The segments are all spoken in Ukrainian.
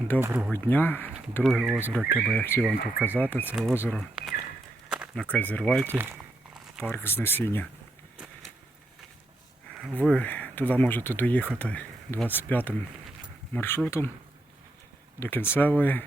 Доброго дня. Друге озеро, яке би я хотів вам показати, це озеро на Кайзервайті, парк Знесіння. Ви туди можете доїхати 25-м маршрутом до кінцевої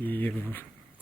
і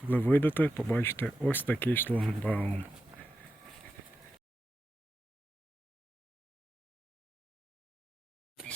коли вийдете, побачите ось такий шлагбаум.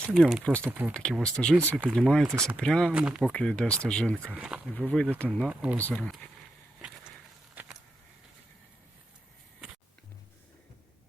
Ви просто по такій ось стежинці піднімаєтеся прямо, поки йде стежинка. І ви вийдете на озеро.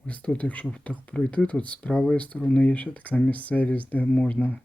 Ось тут, якщо так пройти, тут з правої сторони є ще така місцевість, де можна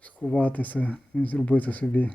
сховатися і зробити собі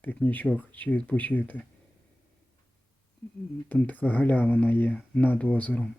пікнічок чи відпочити. Там така галявина є над озером,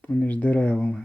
поміж деревами.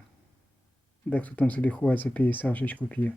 Дехто там собі ховається п'є сашечку п'є.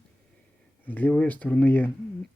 З лівої сторони є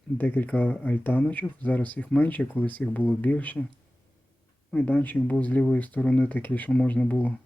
декілька альтаночок, зараз їх менше, колись їх було більше. Майданчик був з лівої сторони такий, що можна було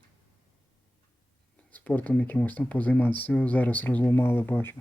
спортом якимось там позайматися. Його зараз розламали, бачу.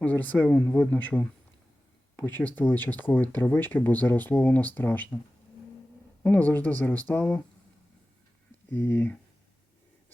Озерце вон видно, що почистили часткові травички, бо заросло воно страшно. Воно завжди заростало. І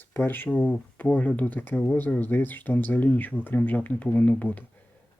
з першого погляду таке озеро, здається, що там взагалі нічого, крім жаб, не повинно бути.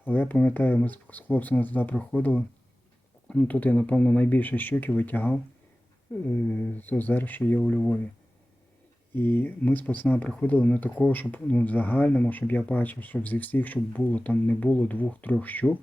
Але я пам'ятаю, ми з хлопцями туди приходили. Ну, тут я, напевно, найбільше щуки витягав е, з озер, що є у Львові. І ми з пацанами приходили не такого, щоб ну, в загальному, щоб я бачив, щоб зі всіх, щоб було там не було двох-трьох щук.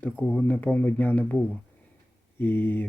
Такого, напевно, дня не було. І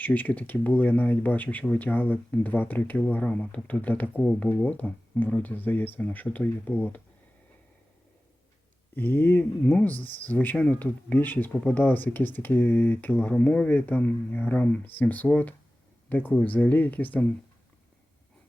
щучки такі були, я навіть бачив, що витягали 2-3 кілограма. Тобто для такого болота, вроді здається, на що то є болото. І, ну, звичайно, тут більшість попадалися якісь такі кілограмові, там грам 700, деколи взагалі якісь там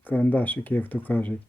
карандашики, як то кажуть.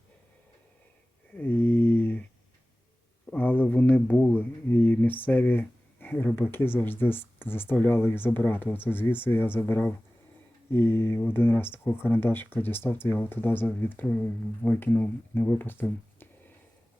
І... Але вони були. І місцеві рибаки завжди заставляли їх забирати. Оце звідси я забирав і один раз такого карандашика дістав, то його туди відкрив, викинув, не випустив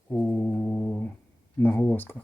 у наголосках.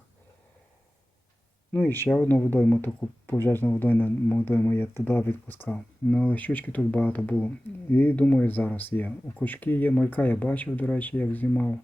Ну і ще одну водойму, таку пожежну водойму я туди відпускав. Ну, але щучки тут багато було. І думаю, зараз є. У кошки є малька, я бачив, до речі, як знімав.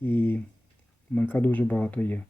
І малька дуже багато є.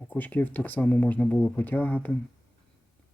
У кошків так само можна було потягати.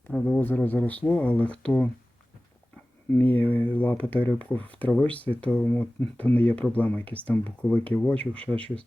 Правда, озеро заросло, але хто вміє лапати рибку в травичці, то, то не є проблема. Якісь там буковики в очі, ще щось.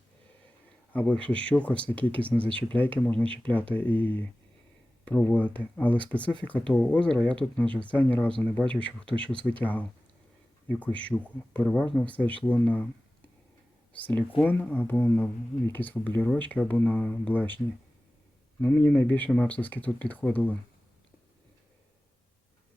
Або якщо щука, всякі якісь незачіпляйки можна чіпляти і проводити. Але специфіка того озера, я тут на живця ні разу не бачив, що хтось щось витягав, якусь щуку. Переважно все йшло на силікон, або на якісь воблірочки, або на блешні. Ну, мені найбільше мепсовські тут підходили.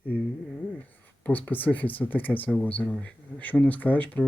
І е, по специфіці таке це озеро. Що не скажеш про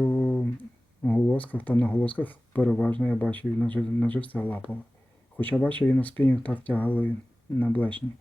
голосках, там на голосках переважно я бачив на, жив, на лапало. Хоча бачив і на спінінг так тягали на блешні.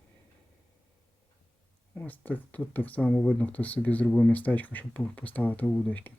Ось так тут так само видно, хтось собі зробив містечко, щоб поставити удочки.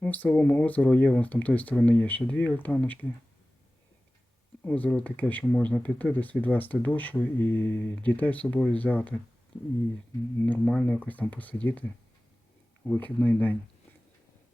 Ну, в самому озеро є, вон з тої сторони є ще дві альтаночки. Озеро таке, що можна піти, десь відвести душу і дітей з собою взяти, і нормально якось там посидіти у вихідний день.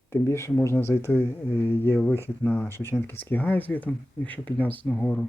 Тим більше можна зайти, е, є вихід на Шевченківський гай звідти, якщо піднятися нагору.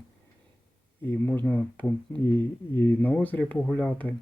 І можна і, і на озері погуляти,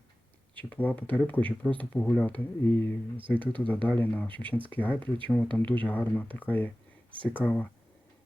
чи полапати рибку, чи просто погуляти. І зайти туди далі на Шевченківський гай, причому там дуже гарна така є цікава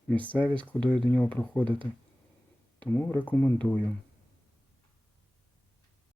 місцевість, куди до нього проходити. Тому рекомендую.